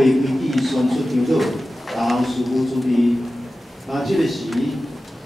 公会用教教会规矩宣出长老，当师傅注意。啊，即个时，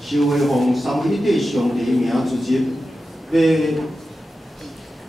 修会奉三位一体上帝名主席，要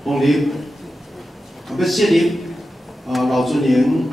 奉立，要设立啊老尊营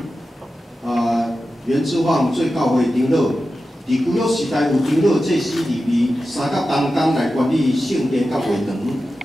啊原子坊最教会长老。伫旧约时代有长老祭司地位，三甲同工来管理圣殿甲会堂。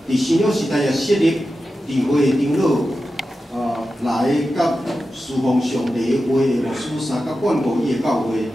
伫新约时代也设立地会长老，啊来甲侍奉上帝话的牧师三甲管顾伊的教会。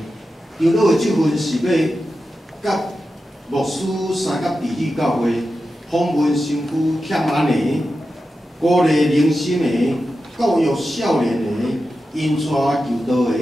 长老的职份是要甲牧师三甲弟弟教会访问身躯欠安尼，鼓励人心的，教育少年的，引带求道的。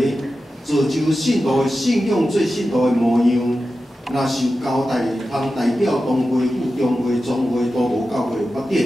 造就信徒的信仰，做信徒的模样。若是有交代，通代表东会、副中会、中会都无教会发展。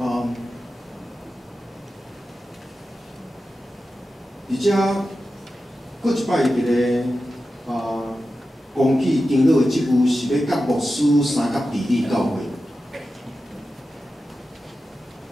啊，而且，搁一摆一个啊，公起长老的职务是要甲牧师三甲比例教会。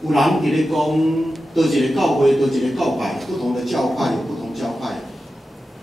有人伫咧讲。多一个教会，多一个教派，不同的教派有不同教派。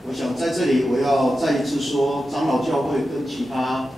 我想在这里，我要再一次说，长老教会跟其他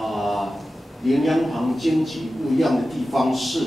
啊灵粮堂经济不一样的地方是，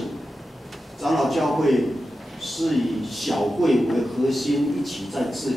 长老教会是以小会为核心，一起在治理。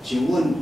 请问，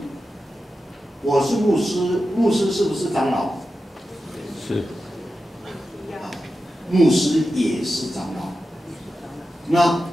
我是牧师，牧师是不是长老？是。啊，牧师也是长老。那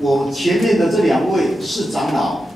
我前面的这两位是长老，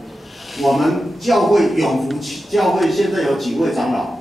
我们教会永福教会现在有几位长老？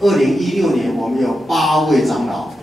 二零一六年我们有八位长老，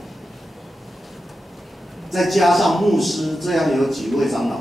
再加上牧师，这样有几位长老？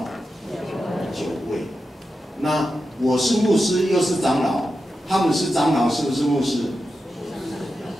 九位。那我是牧师又是长老，他们是长老是不是牧师？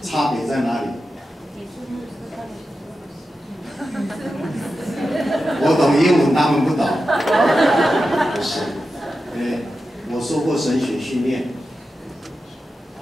差别在哪里？我懂英文，他们不懂。不是，哎，我受过神学训练，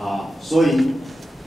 啊，所以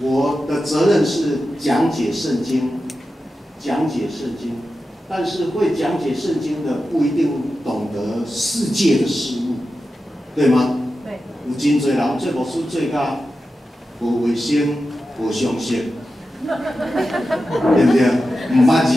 我的责任是讲解圣经，讲解圣经。但是会讲解圣经的不一定懂得世界的事物，对吗？对。有真多人这部书做甲无卫生、无常识，对不对？唔捌字。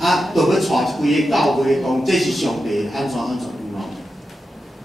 啊，都要带一规个教会讲，这是上帝安怎安怎样嘛？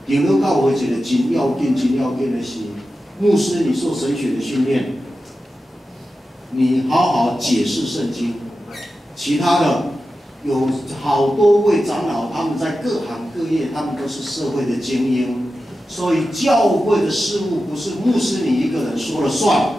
长老教会一个真要紧、真要紧的是，牧师你受神学的训练，你好好解释圣经。其他的有好多位长老，他们在各行各业，他们都是社会的精英，所以教会的事务不是牧师你一个人说了算。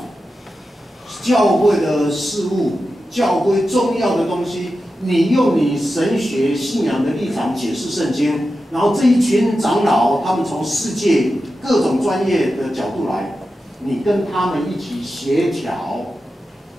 教会的事务，教会重要的东西。你用你神学信仰的立场解释圣经，然后这一群长老，他们从世界各种专业的角度来，你跟他们一起协调，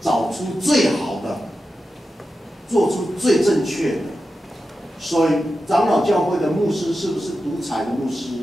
找出最好的，做出最正确的。所以，长老教会的牧师是不是独裁的牧师？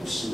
不是，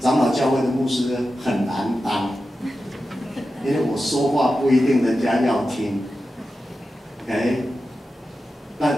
长老教会的牧师很难当，因为我说话不一定人家要听。OK，那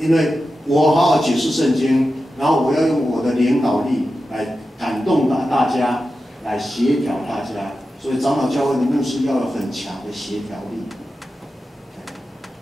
因为我好好解释圣经，然后我要用我的领导力来感动大大家，来协调大家，所以长老教会的牧师要有很强的协调力。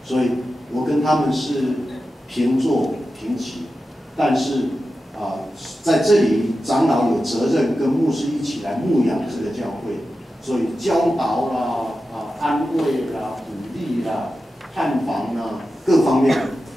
所以我跟他们是平坐平起，但是啊，在这里长老有责任跟牧师一起来牧养这个教会，所以教导啦、啊安慰啦、鼓励啦。探访啊，各方面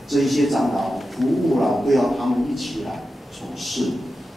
这一些长老服务啦，都要他们一起来从事。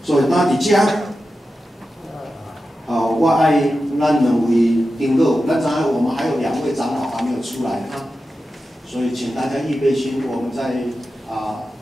所以那伫遮，啊，我爱咱两位长老，咱知影我们还有两位长老还没有出来哈，所以请大家预备心，我们在啊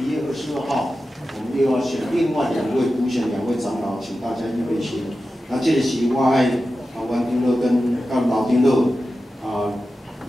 一月二十二号，我们又要选另外两位补选两位长老，请大家预备心。那这是我爱啊，王长老跟跟老长老啊。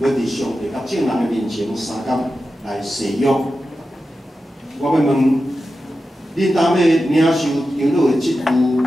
要伫上帝甲正人的面前三工来誓约。我要问，恁当要领受长老的职务，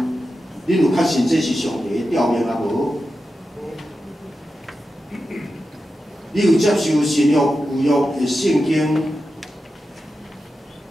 恁有确信这是上帝的调命啊无？你有接受信仰有约的圣经，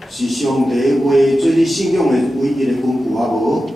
是上帝话做你信仰的唯一的根据啊无？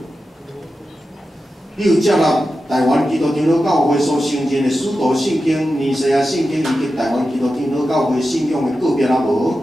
你有接纳台湾基督长老教会所承认的许多圣经、尼西亚圣经以及台湾基督长老教会信仰的个别啊无？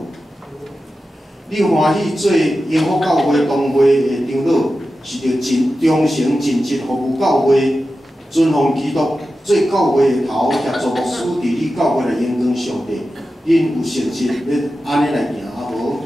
你欢喜做英国教会同会的长老，是着尽忠诚尽职服务教会，尊奉基督做教会的头，协助牧师伫你教会来演讲上帝。恁有诚实咧安尼来行啊无？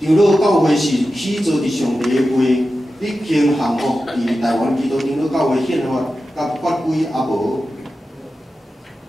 长老教会是起造伫上帝的位。你肯降服伫台湾基督长老教会宪法甲法规啊无？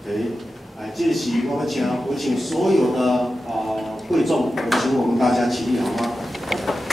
诶，哎，这是我要请，我请所有的啊贵重，请我们大家起立好吗？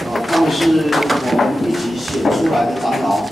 啊，他们是我们一起写出来的长老，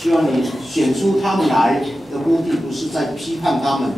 希望你选出他们来的目的不是在批判他们，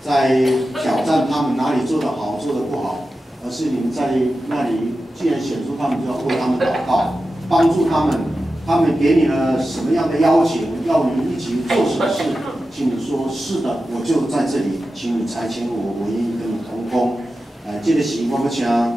在挑战他们哪里做得好，做得不好，而是你们在那里既然选出他们，就要为他们祷告。帮助他们，他们给你了什么样的邀请，要你一起做什么事，请你说是的，我就在这里，请你差遣我，我愿意跟你同工。呃，这个是我要请啊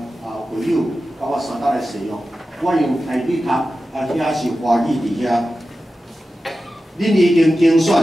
会友甲我三大来使用，我用台语读，啊遐是华语伫遐。恁已经竞选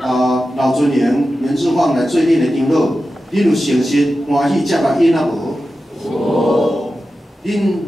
啊老尊严、袁志焕来做恁的长老，恁有诚实欢喜接纳因啊无？恁。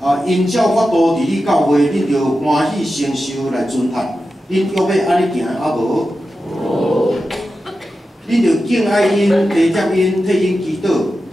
啊！因照法度伫你教会，恁着欢喜承受来尊崇。恁约要安尼行啊无？恁着敬爱因，提接因，替因祈祷。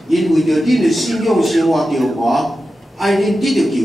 因为着恁的信仰生活着活，爱恁得着救。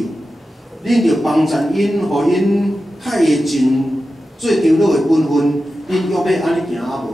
恁着帮助因，互因较会尽做长老的本分。恁约要安尼行啊无？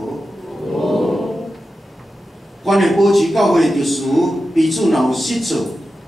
关于保持教会的事，彼此若有失错。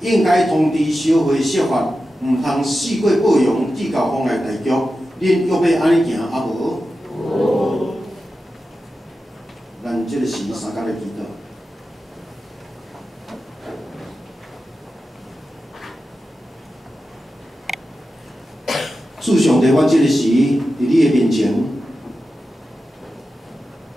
应该通知小会设法，毋通四过报用，计较妨碍大局。恁约要安尼行啊无？咱即个是三甲的祈祷。主上帝，我即个时伫你的面前，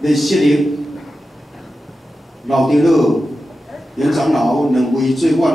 来设立老长老。袁长老两位做阮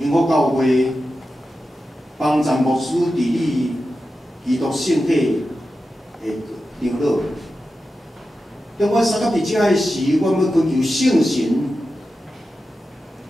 英福教会帮詹牧师伫理基督圣体的长老。当我三甲伫遮的时，我要恳求圣神，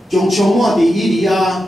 将充满伫伊利亚、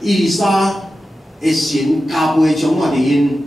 伊丽莎的神加倍充满伫因，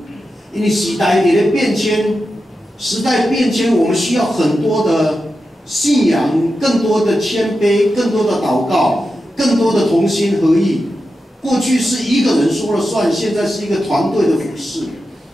因为时代伫咧变迁，时代变迁，我们需要很多的。信仰更多的谦卑，更多的祷告，更多的同心合意。过去是一个人说了算，现在是一个团队的服饰，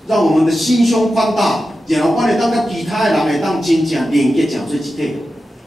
让我们的心胸宽大。然后把你当个其他的人来当真正连接讲这几点，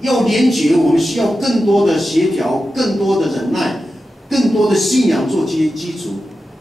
要连结，我们需要更多的协调，更多的忍耐，更多的信仰做基基础。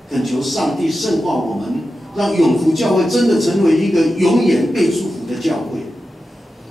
恳求上帝圣化我们，让永福教会真的成为一个永远被祝福的教会。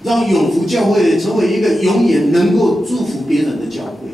让永福教会成为一个永远能够祝福别人的教会。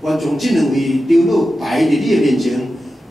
我从这两位长老摆在你的面前，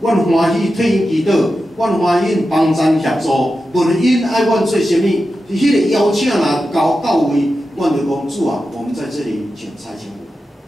我欢喜替因祈祷，我欢喜帮咱协助。无论因爱我做什么，迄个邀请啦到到位，我就讲主啊，我们在这里请差遣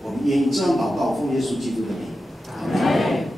我，我们愿意这样祷告，奉耶稣基督的名。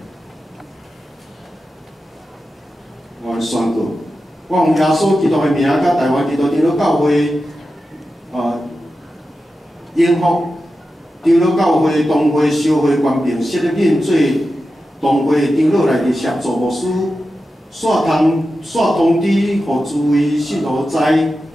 我宣告，我用耶稣基督的名，甲台湾基督长老教会。啊！英福长老教会、同会、小会、官兵设立恁做同会长老来伫协助牧师，煞通煞通知，互诸位信徒知，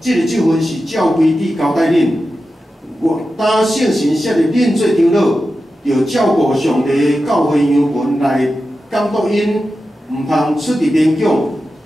即个职分是教规伫交代恁。我当圣神设立恁做长老，要照顾上帝教会羊群来监督因，毋通出伫边疆，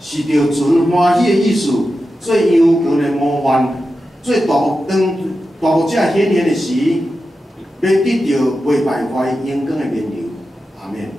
是着存欢喜的意思，做羊群的模范。做大当大牧者显现的时，要得到袂败坏阳光的面流。阿免，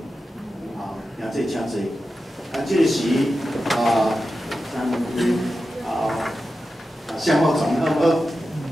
啊，也这请坐。啊，这个时啊，三位啊，相互传好好。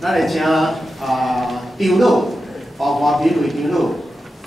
咱来请啊，长老，包括评委长老，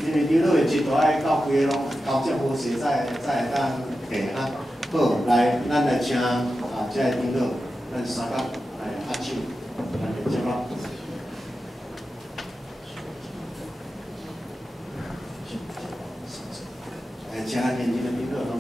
因为长老的一大爱到几个拢交接好势，再再当下啊。好，来，咱来请啊，这个领导，咱三个来握手。接吧。哎，请年轻的宾客拢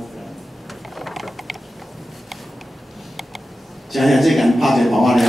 请这个拍一个跑啊了。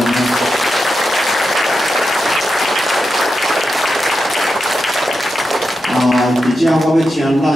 啊，而且我要请咱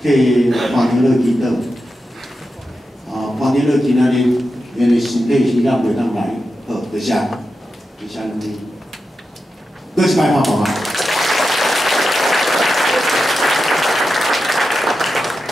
去花田乐祈祷。啊，花田乐今仔日因为身体虚弱袂当来，好，多谢，多谢你，多谢拜访好吗？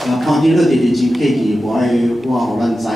啊，花田乐日日真客气，我爱我互咱知，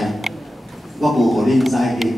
我无互恁知去，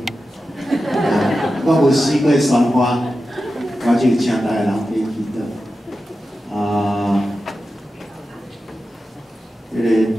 我无试过宣花，我就请大家人去祈祷。啊，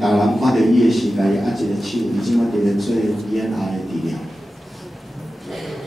迄个逐人看到伊的时间，伊握一个手，伊即摆伫咧做咽癌的治疗。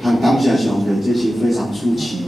很感谢上帝，这是非常出奇。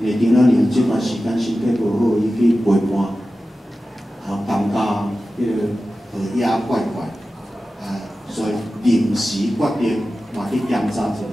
因为顶两年这段时间身体无好，伊去陪伴，啊，感觉迄个耳压怪怪，啊，所以临时决定嘛去检查者，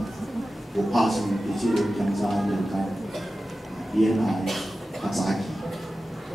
有拍算伫即个检查两间咽癌较早期，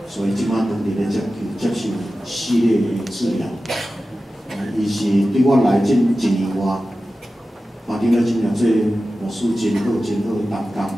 所以即摆当伫咧接接受系列的治疗。伊是对我来近一年外，发顶了真正做魔术真好真好的担当，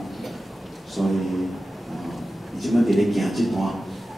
所以啊，伊即摆伫咧行即段，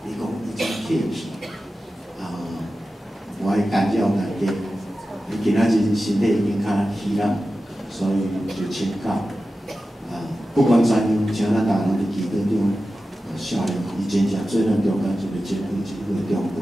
伊讲伊真客气，啊，我爱感谢大家，伊今仔日身体已经较虚弱，所以就请假，啊，不管怎样，请咱大家伫祈祷中笑脸，伊真正做咱中间一个真好真好的长辈。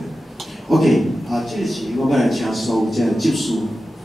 OK，啊，这是我要来请所有这个执事，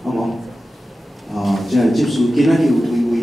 好无？啊，这个执事今仔日有几位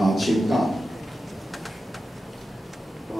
啊请假，呃，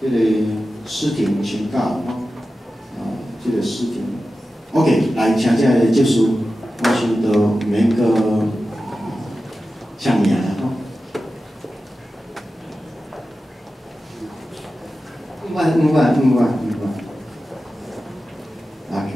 这个诗婷请假，啊，这个诗婷，OK，来请这个执事，我想到每个唱名啦，吼，五万五万五万五万。OK。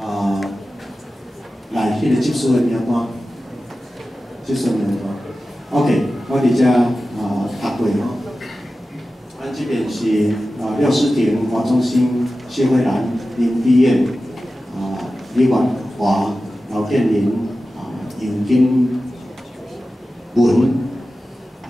啊，来，迄个接收的名单，接收名单。OK，我伫遮啊读过吼。咱这边是啊廖诗婷、黄忠兴、谢慧兰、林碧燕、啊李婉华、劳建林、啊杨金文、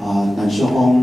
啊陈淑芳、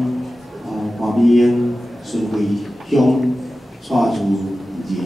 啊黄美英、孙慧香、蔡祖仁、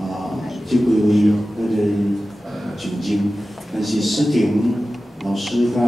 啊这几位嗰个上阵，但是诗婷老师甲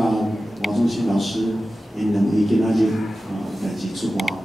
黄忠兴老师，因两位今仔日啊代志出外。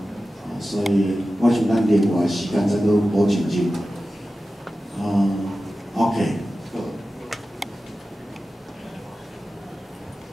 所以我想咱另外时间再搁补上进。啊，OK，好。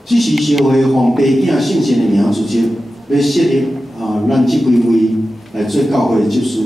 这是社会奉爸囝姓姓的名主席，要设立啊，咱即几位来做教会的执事。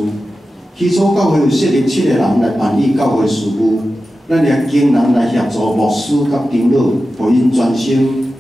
起初教会有设立七个人来办理教会事务，咱俩经人来协助牧师甲长老，互因专心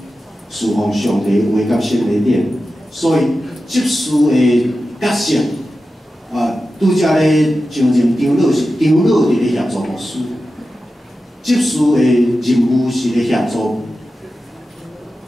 侍奉上帝话甲圣礼典。所以执事的角色啊，拄则咧上任长老是长老伫咧协助牧师，执事的任务是咧协助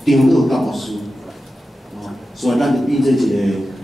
长老甲牧师，哦，所以咱就变做一个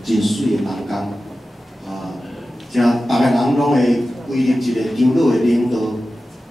真水的人工，啊，正逐个人拢会规定一个长老的领导，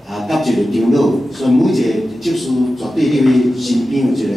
啊，甲一个长老，所以每一个执事绝对你要身边有一个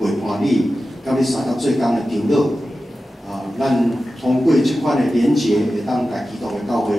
陪伴你，甲你相共做工的长老，啊，咱。通过即款的连接，会当家基督的教会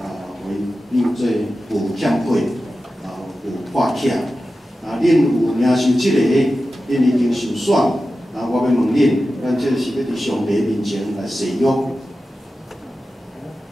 啊，为恁做有欠亏啊，有破欠啊，恁有领受即个，恁已经受选啊，我要问恁，咱这是要伫上帝面前来誓约。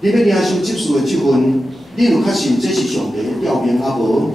恁要领受接受的即份，恁有确信这是上帝的调命啊无？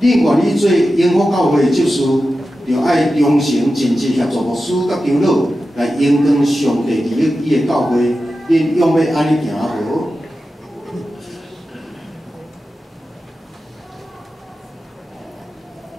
恁愿意做英福教会的接受，就爱忠诚尽职协助牧师甲长老。来应当上帝伫咧伊的教会，恁用要安尼行无？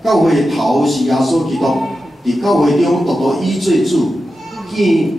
教教会头是耶稣基督，伫教会中独独伊做主，见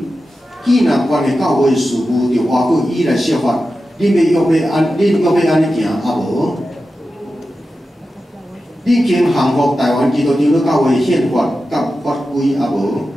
见若关的教会事务，就外过伊来说法。恁要约要安，恁约要安尼行啊无？恁经降服台湾基督教教会宪法甲法规啊无？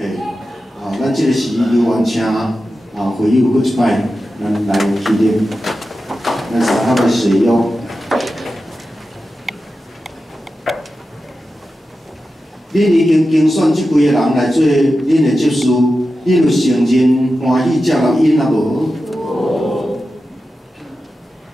嘿，啊，咱即个是由完请啊会友搁一摆，咱来纪念，咱三合的使用。恁已经精选即几个人来做恁的执事，恁有承认欢喜接纳因啊无？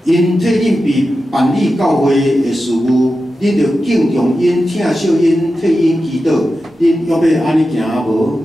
因替恁办办理教会的事务，恁着敬重因、疼惜因、替因祈祷，恁要要安尼行啊无？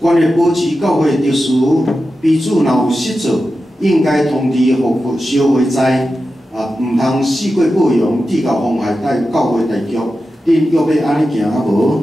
关于保持教会特殊，彼此若有失做，应该通知互小会知，啊，毋通四过报用，地教妨害带教会大局，恁要要安尼行啊无？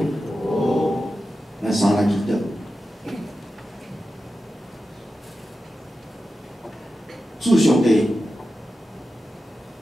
咱三来祈祷。主上帝，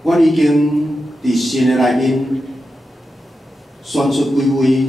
我已经伫神的内面选出几位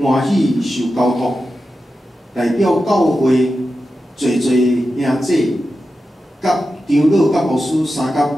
欢喜受交托，代表教会侪侪兄弟，甲长老、甲牧师三甲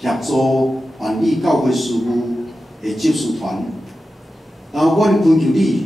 协助办理教会事务的执事团。然后，我恳求你，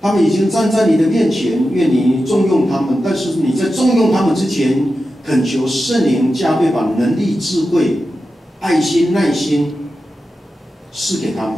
他们已经站在你的面前，愿你重用他们。但是你在重用他们之前，恳求圣灵加倍把能力、智慧、爱心、耐心赐给他们，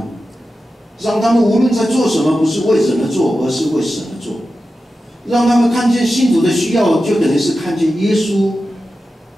让他们无论在做什么，不是为神而做，而是为神而做。让他们看见信徒的需要，就等于是看见耶稣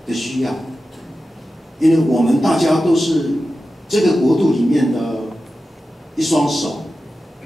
的需要。因为我们大家都是这个国度里面的一双手，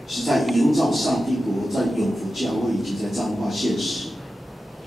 是在营造上帝国，在永福教会以及在彰化现实。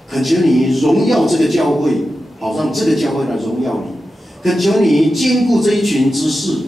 恳求你荣耀这个教会，好让这个教会来荣耀你。恳求你兼顾这一群知识，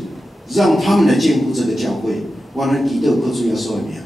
让他们来兼顾这个教会。我能祈祷，各主要说一遍。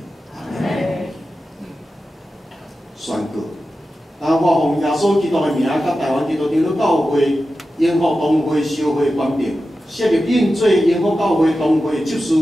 宣告，啊，我奉耶稣基督的名，甲台湾基督教教会、延福同会、修会关闭，设立恁做延福教会同会执事，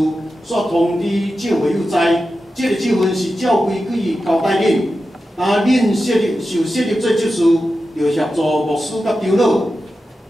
煞通知教会有在，这个积分是教规矩交代恁。啊！恁设立受设立做执事，要协助牧师甲长老，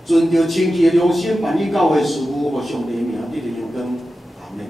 遵着清洁的良心办理教会事务，互上帝名得着荣光。阿门。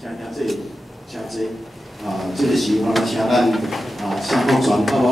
请听这，请这，啊，这个是我请咱啊，幸福传好无？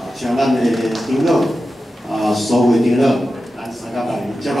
啊，请咱的长老，啊，所有长老，咱三甲来接落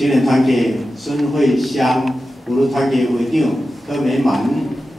青年团的孙慧香，妇女团的会长柯美满，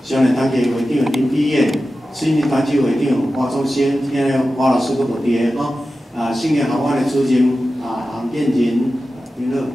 少年团的会长林碧燕，青年团体会长华忠先，今日华老师搁无伫个吼，啊，青年学院的主任啊，洪建仁，长老，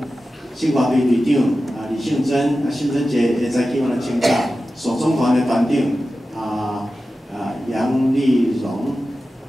新华队队长啊，李信珍，啊，信珍姐会再叫我来请假。首中团的团长啊啊杨丽荣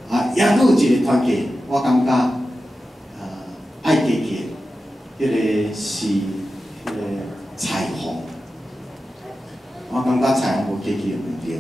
啊，也有一个团体，我感觉啊爱记记，迄个是迄个彩虹，我感觉彩虹无记记唔对。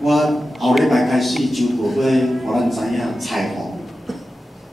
我后礼拜开始就步要互咱知影彩虹，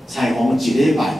彩虹一礼拜。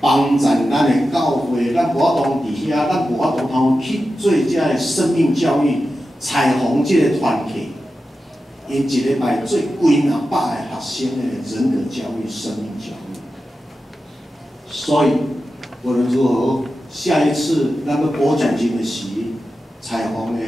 帮咱咱的教会，咱无法度伫遐，咱无法度通去做遮个生命教育彩虹即个团体，因一礼拜做几万百个学生的人格教育、生命教育。所以，无论如何，下一次那个拨奖金的时，彩虹的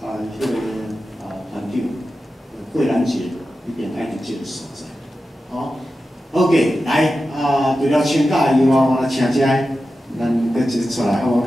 啊，迄个啊团长桂兰姐一定爱伫这个所在。好，OK，来啊，除了请假以外，我来请遮，咱搁一出来好？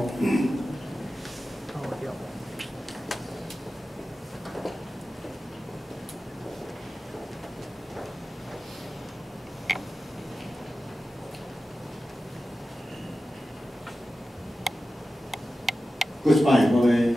过一摆，我要问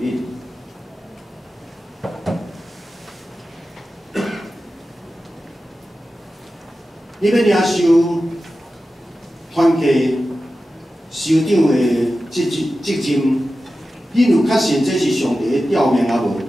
你，你要领受团契首长的职职职任，你有确信这是上帝的调命啊无？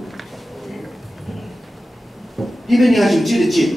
你要领受这个职，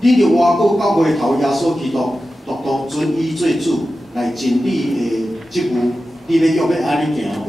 你着活过到尾头，耶稣基督独独尊伊做主来尽你的职务。你要约要安尼行无？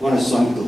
我来宣告，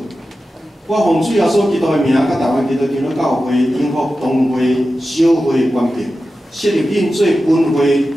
我奉主耶稣基督的名，甲台湾基督教教会、永福同会、小会关闭，设立并做本会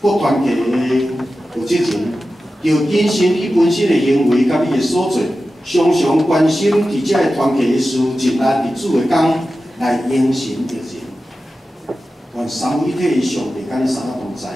各团体的负责人，要谨慎你本身的行为甲你的所做，常常关心伫遮个团体的事，务，尽力伫主的工来应行就是。三位一体的上帝甲你三个同在，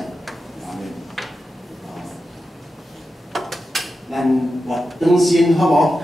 阿门。啊，咱活当心好无？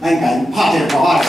咱甲因拍一个鼓仔。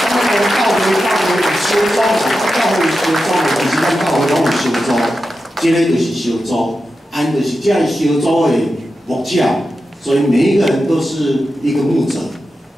咱个教会教会有小组，教会小组，其实咱教会拢有收租，即个就是小组，按就是遮个小组的牧者，所以每一个人都是一个牧者。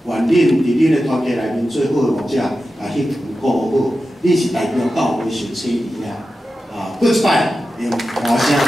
愿恁伫恁的团体内面最好的牧者。啊，迄份过好，你是代表教会受催离啊！啊，过一摆用歌声，啊，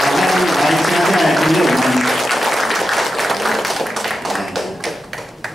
咱来听听音乐们，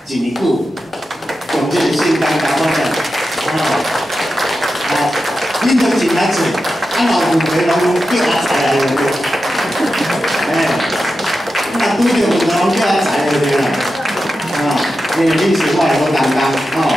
一年久，从这个圣诞到现在，啊，恁都真难做，啊老父母拢叫阿财来了，哎，那拄着有人叫阿财了对啦，诶，历史我也好担当啊。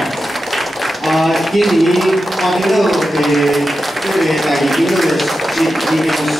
啊，今年花天乐的这个第二天乐的是已经煞，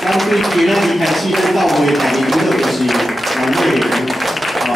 咱对今仔日开始咱到会第二天乐就是南美人，啊，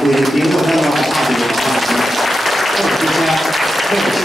为了天乐咱要拍一个马拉松，特别是